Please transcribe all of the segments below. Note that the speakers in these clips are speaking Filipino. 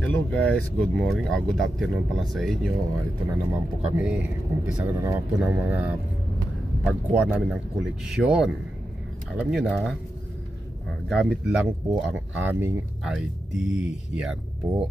Hello guys, good morning, ah, good afternoon pala sa inyo. Ah, Ito na naman po kami. Umpisa na naman po ng mga pagkuha namin ng koleksyon. Alam nyo na, ah, gamit lang po ang aming ID Yan po.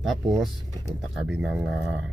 Tapos, pupunta kami ng ah,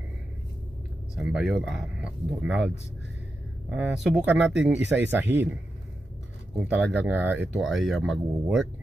Saan ba yun? Ah, McDonald's. Ah, Subukan nating isa-isahin Kung talagang ah, ito ay ah, mag-work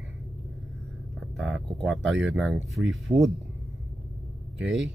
uh, kukuha tayo ng free food. Okay?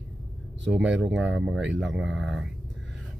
So mayroong uh, mga ilang uh,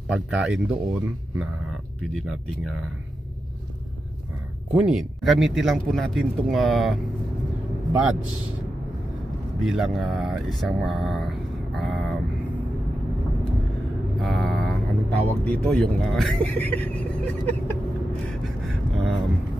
pagkain doon na pwede nating uh, uh, kunin. Gamitin lang po natin itong uh, badge bilang uh, isang uh, um, uh, anong tawag dito? Yung uh, um,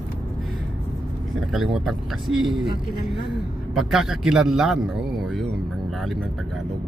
nakalimutan ko kasi. Kakilanlan. pagkakakilanlan. Oh yun. Ang lalim ng Tagalog.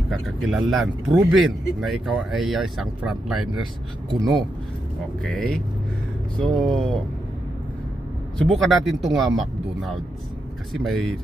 Pagkakakilanlan. Proven na ikaw ay isang frontliners kuno. Okay? So subukan natin tong uh, McDonald's. Kasi may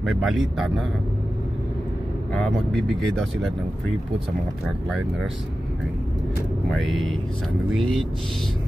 may balita na uh, magbibigay daw sila ng free food sa mga frontliners. Okay. may sandwich. ah,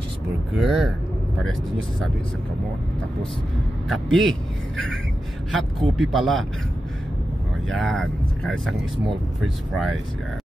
cheeseburger. Parehas din yung sa sandwich sa kamot tapos kape. Hot coffee pala. O yan. Saka small french fries. Yan.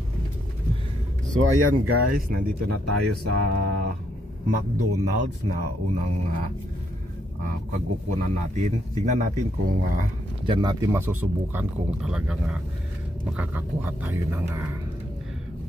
so ayan guys. Nandito na tayo sa McDonald's na unang uh, uh, kagukunan natin. Tingnan natin kung uh, dyan natin masusubukan kung talagang uh, makakakuha tayo ng uh,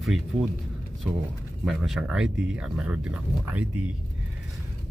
free food. So mayroon siyang ID at mayroon din akong ID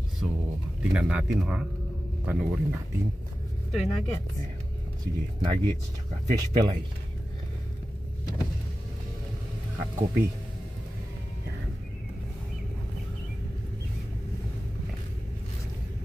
so tingnan natin ha? Panoorin natin. Yung nuggets. sige nuggets tsaka fish fillet. Hot coffee. Yan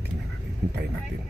tingnan natin hintayin natin.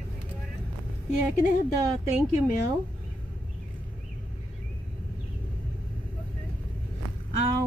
Yeah, can I have the thank you meal?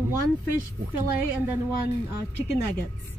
One fish fillet and then one uh, chicken nuggets.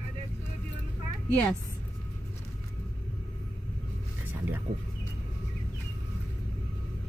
Are there two of you in the car? Yes. kasali ako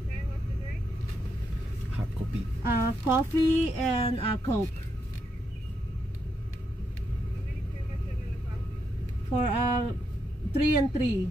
Okay, what's the drink? hot coffee Uh, coffee and uh, Coke. How many creamers are in the coffee? For uh, three and three.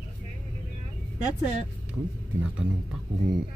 Okay? That's it. Uy, tinatanong pa kung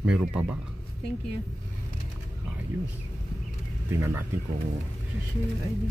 meron pa ba Thank you. ayos. Tingnan natin kung Share your ID.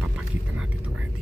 papakita natin itong ID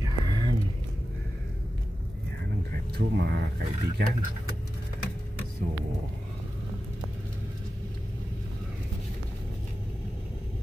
yan. Yan ang drive thru mga kaibigan. So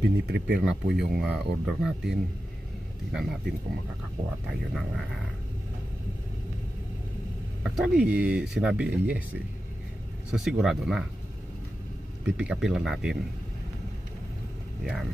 piniprepare na po yung ah, order natin. Tingnan natin kung makakakuha tayo ng ah, actually sinabi eh, yes eh so sigurado na pipick upin lang natin yan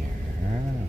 yan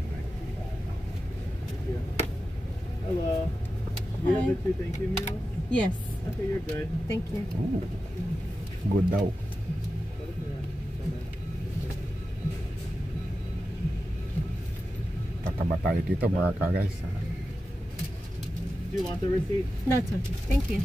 Hello. Do you have the two thank you meals? Yes. Okay, you're good. Thank you. Ooh, good daw tataba tayo dito mga ka-guys. Do you want the receipt? No, it's okay. Thank you.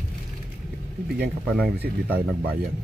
bibigyan ka pa ng receipt di tayo nagbayad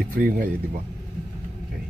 i-free nga eh di ba okay.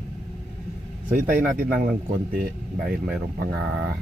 so hintayin natin lang ng konti dahil mayroon pang uh,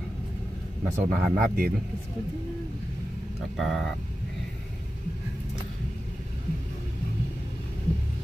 nasaunahan natin. At uh,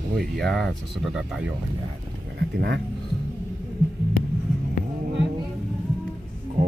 Uy, yan. Susunod na tayo. Yan. Tingnan natin ha.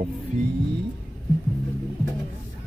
Coffee.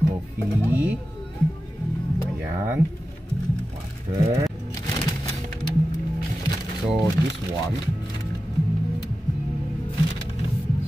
Coffee. Ayan. Water. So, this one.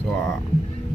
So, ah,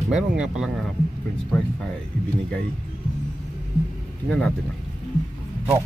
meron nga palang uh, french fries na ibinigay Tingnan natin ah. Oh.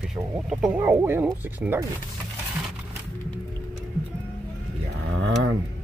Fish oh, totoo nga oh, yan oh, six nuggets. Yan.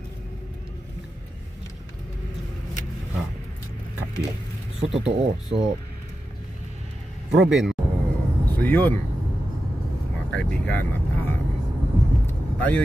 Ah, kape. So totoo. So proven. So yun, mga kaibigan at ah, tayo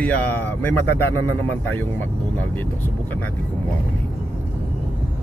may madadaanan na naman tayong McDonald dito. Subukan natin kumuha ulit.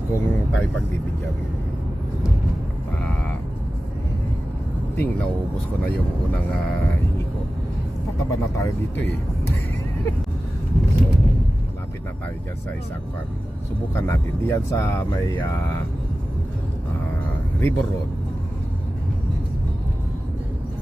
Kung tayo pagbibigyan. At ah, ting naubos ko na yung unang ah, hingi ko. Tataba na tayo dito eh. malapit na tayo dyan sa isang kwan. Subukan natin. Diyan sa may ah, ah, River Road.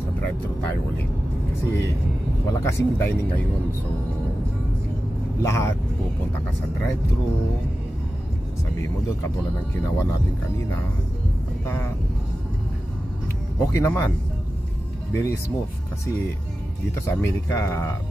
Sa drive-thru tayo ulit. Kasi wala kasing dining ngayon. So lahat pupunta ka sa drive-thru. Sabi mo doon katulad ng ginawa natin kanina. At ah, okay naman. Very smooth. Kasi dito sa Amerika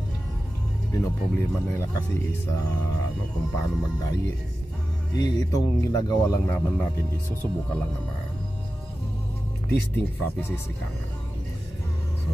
pinoproblema nila kasi is ah, ano, kung paano magdayi I, itong ginagawa lang naman natin is susubukan lang naman tasting purposes ika nga So,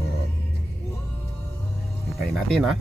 hintayin natin ha.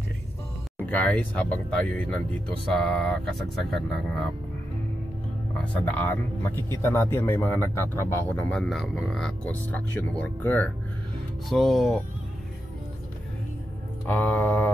Okay. Guys, habang tayo ay nandito sa kasagsagan ng ah, ah, sa daan, makikita natin may mga nagtatrabaho naman na mga construction worker. So,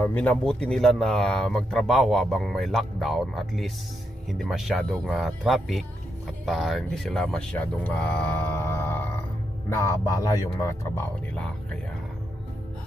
minabuti nila na magtrabaho habang may lockdown at least hindi masyadong ah, traffic at ah, hindi sila masyadong ah, naabala yung mga trabaho nila. Kaya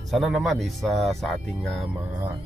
sana naman is ah, sa ating ah, mga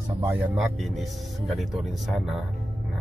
sa bayan natin is ganito rin sana na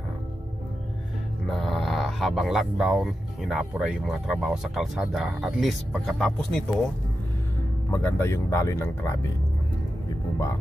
na habang lockdown inaapura yung mga trabaho sa kalsada. At least pagkatapos nito maganda yung daloy ng traffic. Di po ba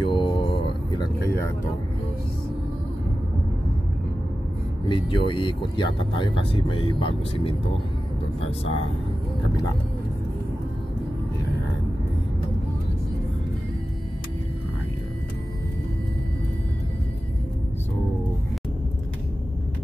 medyo ilan kaya to? Medyo iikot yata tayo kasi may bagong simento doon tayo sa kabila. Yan ayun. So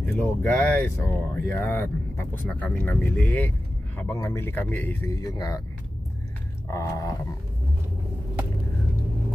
hello guys. Oh ayan. Tapos na kaming namili. Habang namili kami is yun nga um,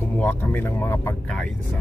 kumuha kami ng mga pagkain sa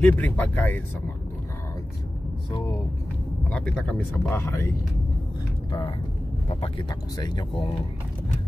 libreng pagkain sa McDonald's. So, malapit na kami sa bahay. At, papakita ko sa inyo kung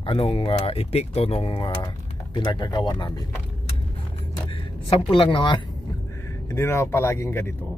anong ah, epekto nung ah, pinagagawa namin. Sample lang naman. Hindi naman palaging ganito.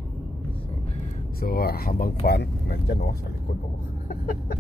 So, so ah, habang fan, nandyan oh, sa likod oh.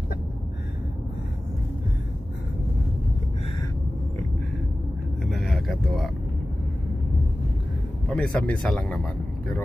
paminsan-minsan lang naman pero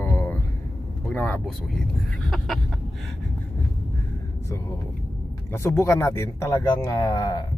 huwag na maabusuhin so nasubukan natin talagang ah,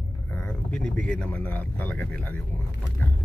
binibigay naman na talaga nila yung mga pagkain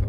so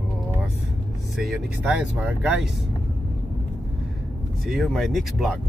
see you next time mga guys. See you in my next vlog